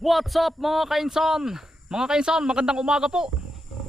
What's up mga kainsan? Mga kainsan, magandang umaga po.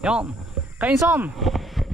Yan. Kainsan,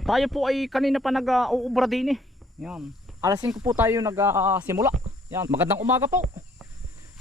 tayo po ay kanina pa nag-uubra din eh. Yan. Alas 5 po tayo nag-simula. Yan, magandang umaga po.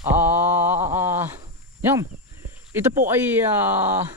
Ah, ah, yan. Ito po ay ah,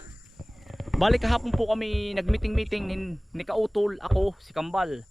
balik kahapon po kami nag-meeting-meeting ni, ni Kautol, ako, si Kambal.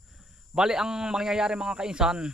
Bali ang mangyayari mga kainsan,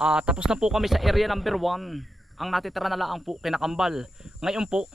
ah, tapos na po kami sa area number 1 ang natitira na lang po kinakambal. Ngayon po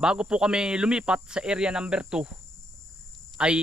bago po kami lumipat sa area number 2 ay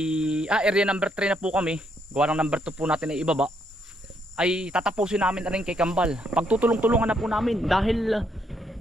ah, area number 3 na po kami gawa ng number 2 po natin ay ibaba ay tatapusin namin na rin kay Kambal. Pagtutulong-tulungan na po namin dahil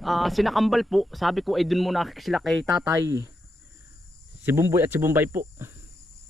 ah, sina po sabi ko ay dun muna sila kay tatay si Bumboy at si Bumbay po.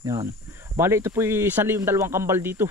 Yan. Bali ito po yung sali yung dalawang kambal dito.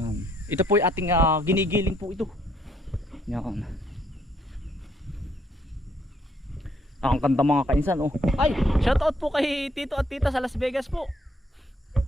Yan. Ito po yung ating ah, ginigiling po ito. Yan ang ganda mga kainsan oh. Ay, shoutout po kay Tito at Tita sa Las Vegas po.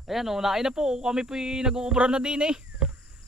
Ayan oh, nain na po. Kami po nag-uubra na din eh.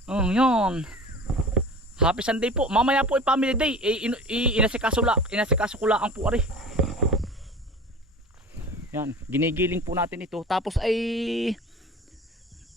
Oh, yun. Happy Sunday po. Mamaya po ay family day. Eh, in, i, inasikaso la, inasikaso ko lang po ari. Yan, ginigiling po natin ito. Tapos ay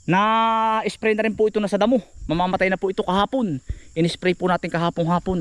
na spray na rin po ito na sa damo. Mamamatay na po ito kahapon. In-spray po natin kahapon hapon.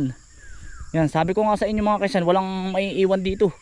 Yan, sabi ko nga sa inyo mga kaisan, walang maiiwan dito.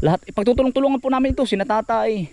Lahat ipagtutulong-tulungan po namin ito, si Natatay,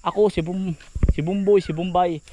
ako, si Bum, si Bumboy, si Bumbay,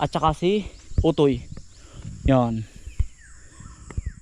at saka si Utoy. Yan.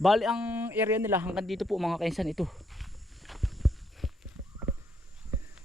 Bali ang area nila hanggang dito po mga kaisan ito.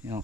Yan.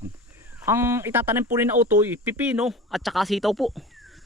Ang itatanim po ni na Utoy, pipino at saka sitaw po.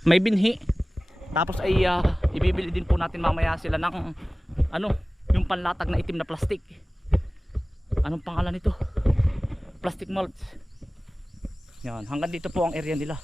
May binhi. Tapos ay ah, ibibili din po natin mamaya sila ng ano, yung panlatag na itim na plastic. Anong pangalan nito? Plastic mulch. Yan, hanggang dito po ang area nila.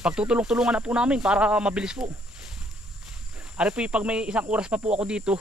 Pagtutulong-tulungan na po namin para mabilis po. Ari po pag may isang oras pa po ako dito,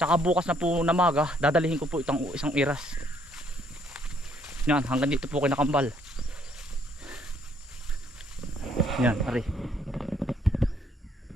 tsaka bukas na po na maga, dadalihin ko po itong isang iras. Yan, hanggang dito po kinakambal. Yan, ari.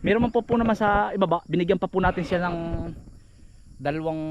Meron man po po naman sa ibaba, binigyan pa po natin siya ng dalawang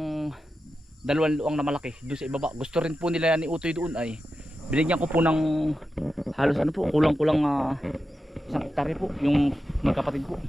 dalawang luang na malaki doon sa ibaba. Gusto rin po nila ni Utoy doon ay binigyan ko po ng halos ano po, kulang-kulang ah, isang hektare po yung magkapatid ko.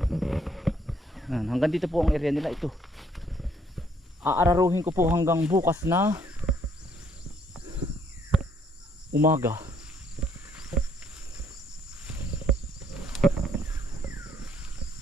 Yan, hanggang dito po ang area nila ito. Aararuhin ko po hanggang bukas na umaga.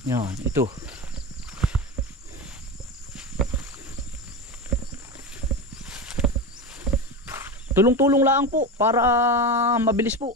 Yan, ito. Tulong-tulong lang po para mabilis po.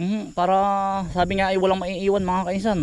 Mhm, para sabi nga ay walang maiiwan mga kainsan.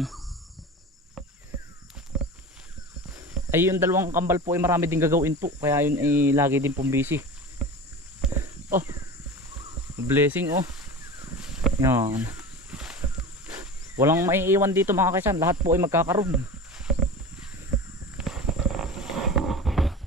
Ay yung dalawang kambal po ay marami din gagawin po. Kaya yun ay lagi din pong busy. Oh. Blessing oh. Yan. Walang maiiwan dito mga kaisan. Lahat po ay magkakaroon.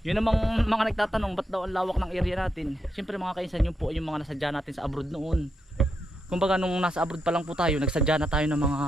Yun namang mga nagtatanong ba't daw ang lawak ng area natin. Siyempre mga kaisan yun po ay yung mga nasadya natin sa abroad noon. Kumbaga nung nasa abroad pa lang po tayo, nagsadya na tayo ng mga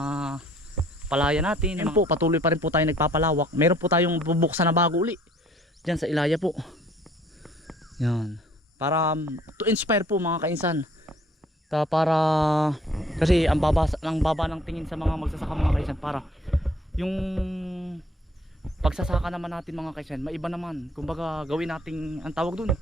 palaya natin. Yan po, patuloy pa rin po tayo nagpapalawak. Meron po tayong bubuksan na bago uli. Diyan sa Ilaya po. Yan. Para um, to inspire po mga kainsan. Ta para kasi ang baba ang baba ng tingin sa mga magsasaka mga kaisan para yung pagsasaka naman natin mga kaisan maiba naman. Kumbaga gawin nating ang tawag dun.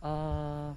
Ah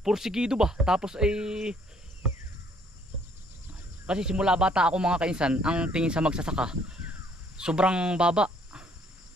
porsigido ba? Tapos ay kasi simula bata ako mga kainsan, ang tingin sa magsasaka sobrang baba.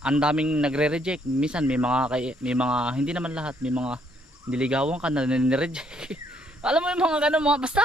Ang daming nagre-reject. Minsan may mga kay, may mga hindi naman lahat, may mga niligawan ka na nire-reject. Alam mo yung mga ganun mga basta.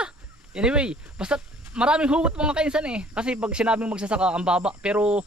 Anyway, basta maraming hugot mga kainsan eh. Kasi pag sinabing magsasaka ang baba, pero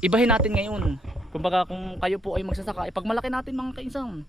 ibahin natin ngayon. Kumbaga kung kayo po ay magsasaka, ipagmalaki natin mga kainsan.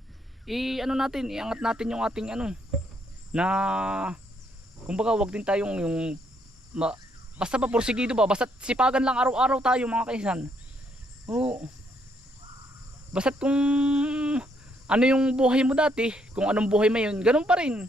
I ano natin, iangat natin yung ating ano na kumbaga wag din tayong yung ma, basta pa porsigido ba basta sipagan lang araw-araw tayo mga kaisan oo basta kung ano yung buhay mo dati kung anong buhay mo yun ganun pa rin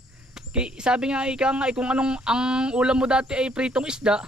Kay, sabi nga ika nga eh, kung anong ang ulam mo dati ay pritong isda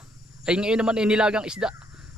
ay ngayon naman ay nilagang isda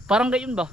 parang gayon ba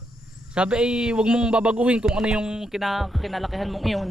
Sabi ay wag mong babaguhin kung ano yung kina, kinalakihan mong iyon.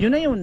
Yun na yun.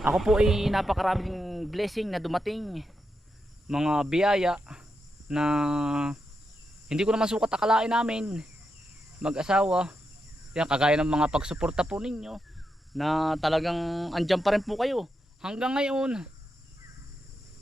Ako po ay napakaraming blessing na dumating. Mga biyaya na hindi ko naman sukat akalain namin. Mag-asawa. Yan, kagaya ng mga pagsuporta po ninyo na talagang andyan pa rin po kayo. Hanggang ngayon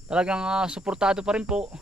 talagang ah, suportado pa rin po.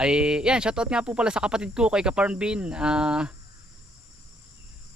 Ay yan shoutout nga po pala sa kapatid ko kay Kaparn Bin ah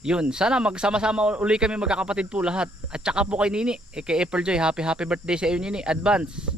yun sana magsama-sama uli kami magkakapatid po lahat. At saka po kay Nini eh, kay April Joy happy happy birthday sa iyo Nini. Advance.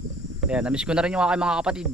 Ayan namiss ko na rin yung aking mga kapatid.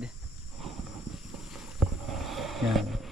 Yan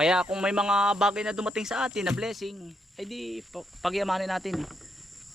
kaya kung may mga bagay na dumating sa atin na blessing, ay di pa- pagyamanin natin.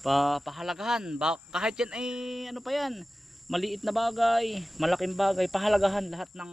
Pa pahalagahan. Ba, kahit yan ay ano pa yan, maliit na bagay, malaking bagay, pahalagahan lahat ng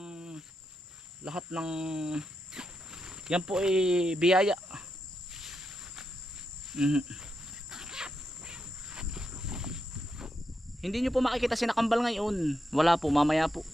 lahat ng yan po ay biyaya. Mhm. Hindi nyo po makikita si Nakambal ngayon. Wala po, mamaya po.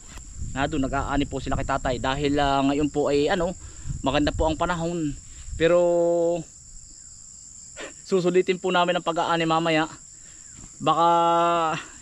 Na nag-aani po sila kay tatay dahil ah, ngayon po ay ano, maganda po ang panahon. Pero susulitin po namin ang pag-aani mamaya. Baka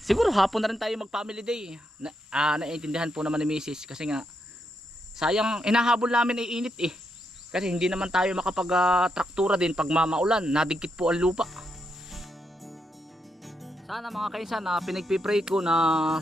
siguro hapon na rin tayo mag family day. Na, ah, naiintindihan po naman ni Mrs. kasi nga sayang inahabol namin ay init eh. Kasi hindi naman tayo makapag ah, traktura din pag mamaulan. Nadigkit po ang lupa. Sana mga kainsan na pinagpipray ko na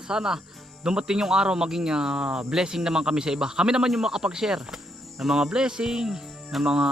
sana dumating yung araw maging ah, blessing naman kami sa iba. Kami naman yung makapag-share ng mga blessing ng mga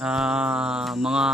ah, mga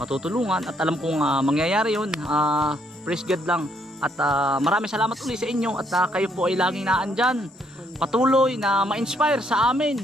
matutulungan at alam kong ah, mangyayari yun. Ah, praise God lang. At ah, maraming salamat uli sa inyo at ah, kayo po ay laging naandyan. Patuloy na ma-inspire sa amin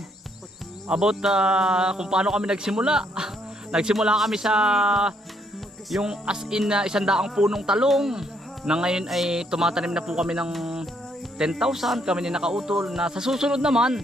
about ah, kung paano kami nagsimula. Nagsimula kami sa yung as in na isang daang punong talong na ngayon ay tumatanim na po kami ng 10,000 kami ni nakautol na sa susunod naman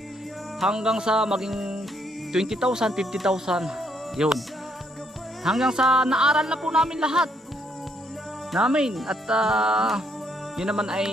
hanggang sa maging 20,000, 50,000 yun. Hanggang sa naaral na po namin lahat. Namin. At ah, yun naman ay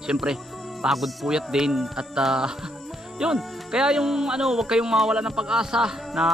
siyempre pagod puyat din. At ah, yun. Kaya yung ano wag kayong mawala ng pag-asa na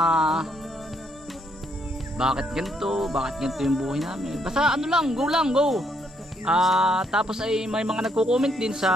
bakit ganito? Bakit ganito yung buhay namin? Basta ano lang go lang go Ah, tapos ay may mga nagko-comment din sa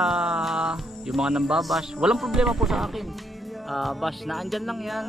yung mga nambabash. Walang problema po sa akin. Ah, bash na andyan lang 'yan.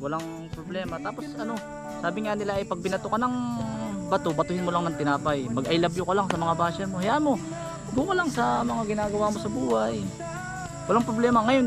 Walang problema. Tapos ano, sabi nga nila ay pag binato ka ng bato, batuhin mo lang ng tinapay. Mag I love you ka lang sa mga basher mo. Hayaan mo. Go lang sa mga ginagawa mo sa buhay. Walang problema. Ngayon,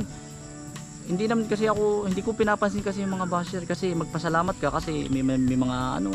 hindi naman kasi ako, hindi ko pinapansin kasi yung mga basher kasi magpasalamat ka kasi may, may, may mga ano,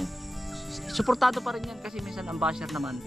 suportado pa rin yan kasi minsan ang basher naman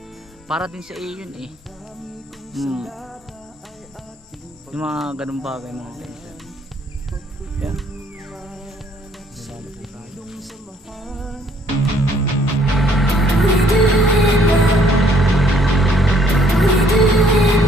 para din sa iyo yun eh hmm. yung mga ganun bagay mga ganun yan We do it now. We do it now.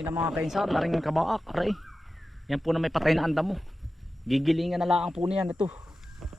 Yari na mga kainsan, naring kabaak, aray. Yan po na may patay na andam mo. Gigilingan na lang po niyan ito.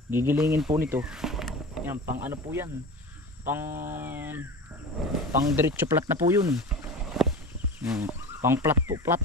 Gigilingin po nito. Yan, pang ano po yan. Pang pang diretso plat na po yun. Yan, pang plat po, plat.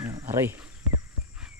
Yan, aray.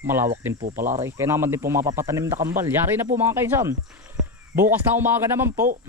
Malawak din po pala aray. Kaya naman din po mapapatanim na kambal. Yari na po mga kainsan. Bukas na umaga naman po.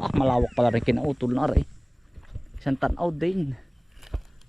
Ah, malawak pala rin kinautol na aray. Isang tanaw din.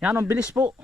Yan, ang bilis po.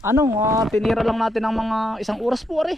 Ano, ah, tinira lang natin ng mga isang oras po, are.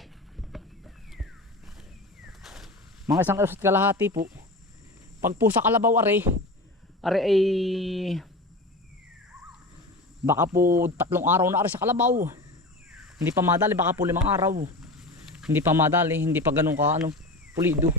Mga isang oras at kalahati po. Pag po sa kalabaw, are, are ay baka po tatlong araw na are sa kalabaw. Hindi pa madali, baka po limang araw. Hindi pa madali, hindi pa ganun ka, ano, pulido.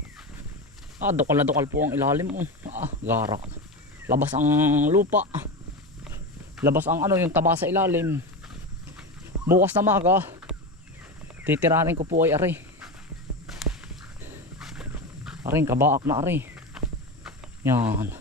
Ah, dokal na dokal po ang ilalim. Oh. Ah, gara. Labas ang lupa. Labas ang ano, yung taba sa ilalim. Bukas na maga titiranin ko po ay aray. Aring kabaak na aray. Yan.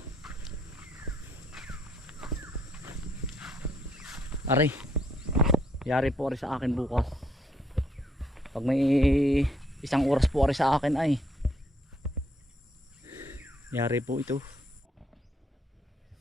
Aray yari po aray sa akin bukas. Pag may isang oras po aray sa akin ay yari po ito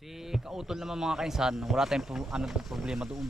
si kautol naman mga kainsan wala tayong pro- ano, problema doon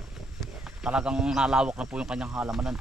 talagang nalawak na po yung kanyang halamanan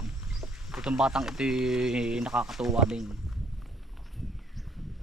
itong batang ito eh, nakakatuwa din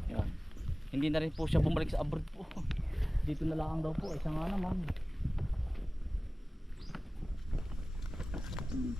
yan. hindi na rin po siya bumalik sa abroad po dito na lang daw po isa nga naman Hmm.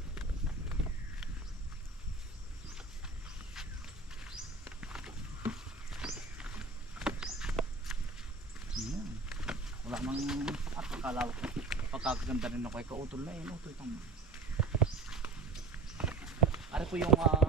Yan. Wala nang at pagkalawak pagkaganda rin ako kay kautol na yun ito itong ari po yung uh,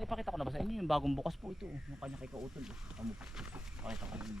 naipakita ko na ba sa inyo yung bagong bukas po ito yung kanya kay kautol eh. Tamo. pakita ko yun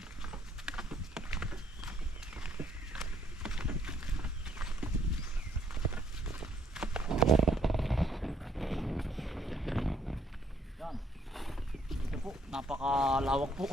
napakalawak po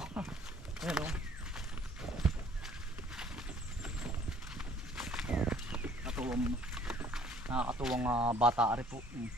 ah, bata ari po mm.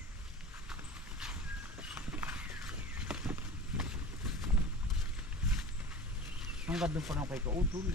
ang ganda pa ng kay kautol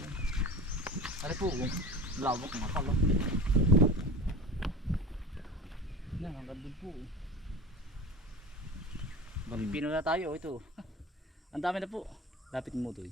ari po oh. lawak nga pala yan ang ganda po oh. Pipino na tayo ito ang dami na po lapit mo to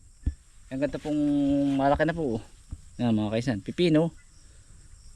ang ganda pong malaki na po oh. yan mga kaisan pipino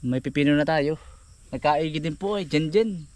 may pipino na tayo. Nagkaigi din po eh. Jen jen.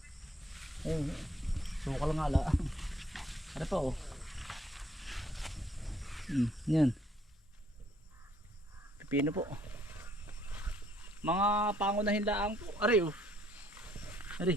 Oh. Sukal nga la. Ano pa oh. Hmm, yan. Pipino po. Mga pangunahin laang po. Ari oh. Ari.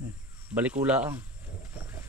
Hmm, Balikulaang.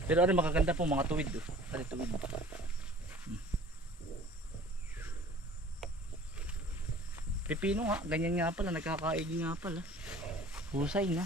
Pero ari makaganda po mga tuwid oh. Ari tuwid. Pipino nga, ganyan nga pala, nagkakaigi nga pala. Husay na.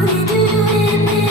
Don't do it,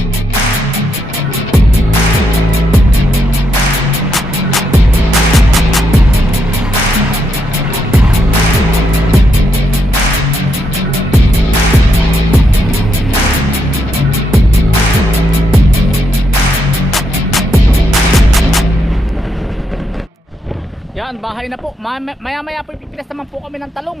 Yan, bahay na po. Maya maya po ipipitas naman po kami ng talong.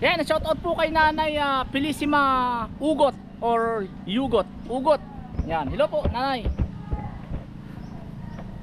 Yan, shout out po kay Nanay ah, Felicima Ugot or Yugot. Ugot. Yan, hello po, Nanay.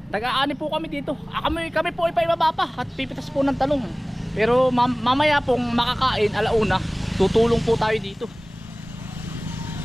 Taga-ani po kami dito. Ah, kami, kami po ay paibaba pa at pipitas po ng talong. Pero mam- mamaya pong makakain alauna, tutulong po tayo dito.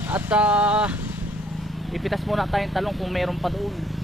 At ah, ipitas muna tayong talong kung meron pa doon.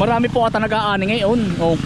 Marami po ata nag-aani ngayon. Oh.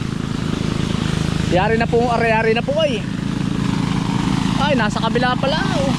Yari na po, ari-ari na po ay. Ay, nasa kabila pala. Oh.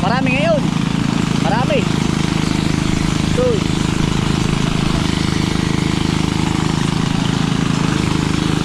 Marami ngayon. Marami. Ito.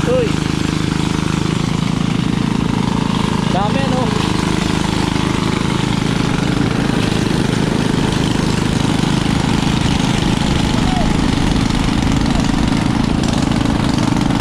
Uy. Dami ano.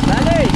Dali.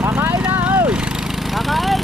Kakain na, oy! Kakain!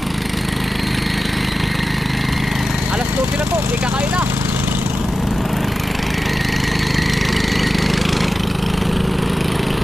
Alas 12 na po, hindi kakain na.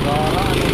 Gara, ano?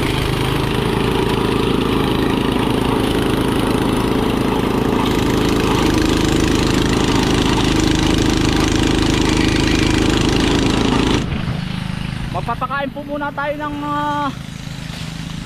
Magpapakain po muna tayo ng ah,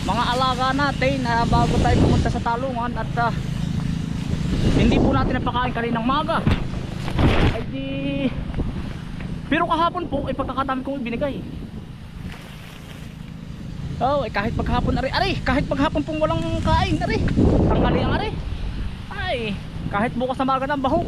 mga alaga natin na bago tayo pumunta sa talungan at ah, hindi po natin napakain kaninang maga. Ay di pero kahapon po ay pagkakadami kong ibinigay. Oh ay kahit paghapon ari ari kahit paghapon pong walang kain ari tanghali ang ari ay kahit bukas na maga ng bahog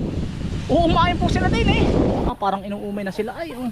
uumain po sila din eh. Ah, parang inuumay na sila ay oh.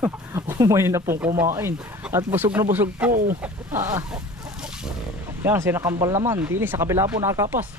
umay na pong kumain. At busog na busog po. Ah. yan sinakambal naman. Din sa kabila po nakakapas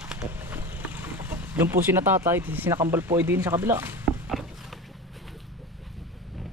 doon po si natatay sinakambal po ay din sa kabila.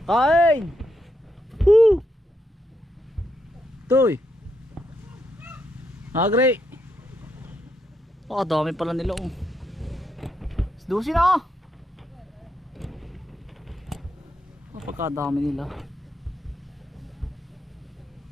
Kain! Woo! Toy! Agre! Oh dami pala nila oh. Dusi na oh! Napakadami nila.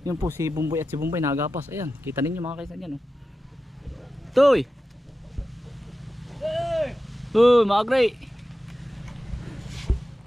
Yun po si Bumboy at si Bumboy nagapas. Ayan, kita ninyo mga kaisan yan. Oh. Toy! Uy, magre!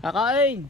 Kakain!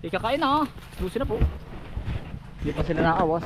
Di kakain na ha. Dusi na po. Hindi pa sila naawas.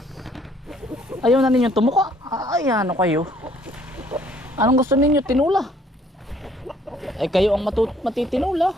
Ayaw na ninyong tumuka. Ay, ano kayo? Anong gusto ninyo? Tinula? Eh kayo ang matut matitinula.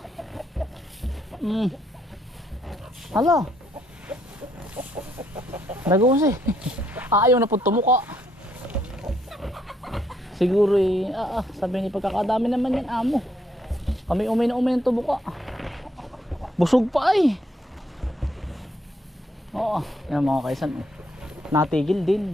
Hmm. Hala. Nagusi. Ayaw na po tumuka. Siguro eh, ah, ah, sabi ni pagkakadami naman yan amo. Kami umay na umay ng tumuka. Busog pa ay. Oo, yan mga kaisan. Natigil din.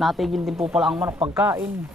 Natigil din po pala ang manok pagkain.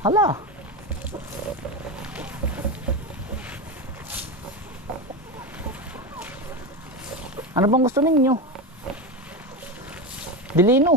Hala. Ano bang gusto ninyo? Dilino.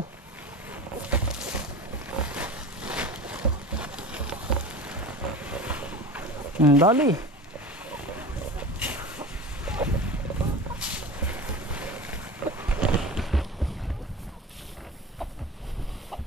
Hmm, dali.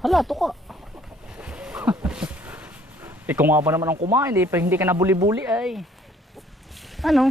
Hala, tuka. Ikaw nga ba naman ang kumain, eh, hindi ka nabuli-buli ay. Ano?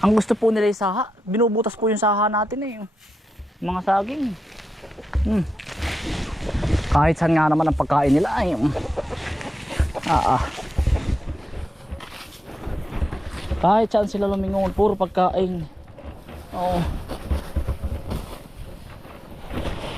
Ang gusto po nila yung saha. Binubutas po yung saha natin eh. yung Mga saging. Hmm. Kahit saan nga naman ang pagkain nila ay. um, Ah, ah. Kahit saan sila lumingon, puro pagkain. Oo.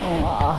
Oo, ah, ah.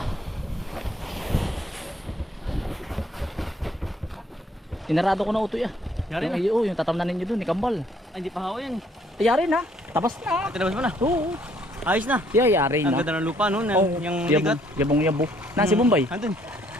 Inarado ko na utoy ah. Yari na. Yung, oh, yung tatamnanin nyo dun, ni Kambal. Ay, hindi pa hawa yan. Yari na. Tapos na. Tinabas mo na. Oo. Ayos na. Yeah, yari Ang na. ganda ng lupa no. na- Oh, yung yabong, ligat. yabong yabo. Na, si Hmm. Bombay. Andun.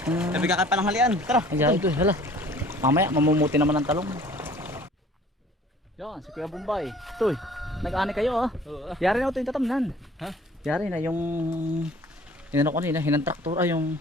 Hmm. Sabi ka pa ng halian. Tara. Ayan, ito, hala. Mamaya, mamumuti naman ang talong. Yan, si Kuya Bombay. Ito, eh. nag-ani kayo ah. Oo. Yari na ito yung tatamnan. Ha? Yari na yung... Inano ko nila, hinantraktor ah, yung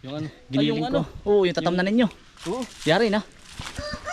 Yung ano? giniling Ay, yung ko. Oo, yung tatamnan ninyo. Oo. Yari na.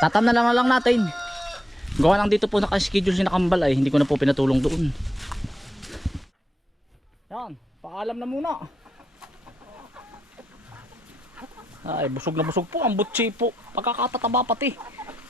Lang na lang natin. Gawa lang dito po nakaschedule si nakambal ay hindi ko na po pinatulong doon. Yan, paalam na muna. Ay, busog na busog po ang butchi po. Pagkakatataba pati.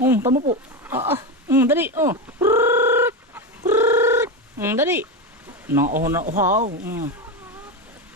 Um, tamo po. Ah, ah. Um, dali. Oh. Um, dali. Nauho na uhaw. Um.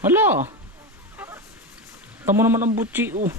Hala. Tamo naman ang butchi. Oh.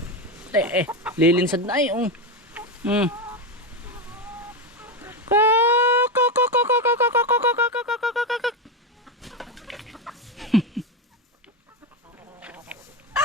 Eh, eh. Lilinsad na eh. Oh. Mm.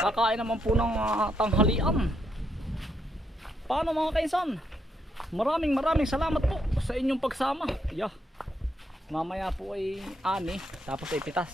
Kakain naman po ng ah, tanghalian. Paano mga kainsan? Maraming maraming salamat po sa inyong pagsama. Yeah. Mamaya po ay ani, tapos ay pitas.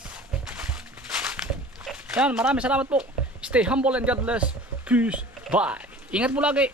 Yan, maraming salamat po. Stay humble and God bless. Peace. Bye. Ingat po lagi.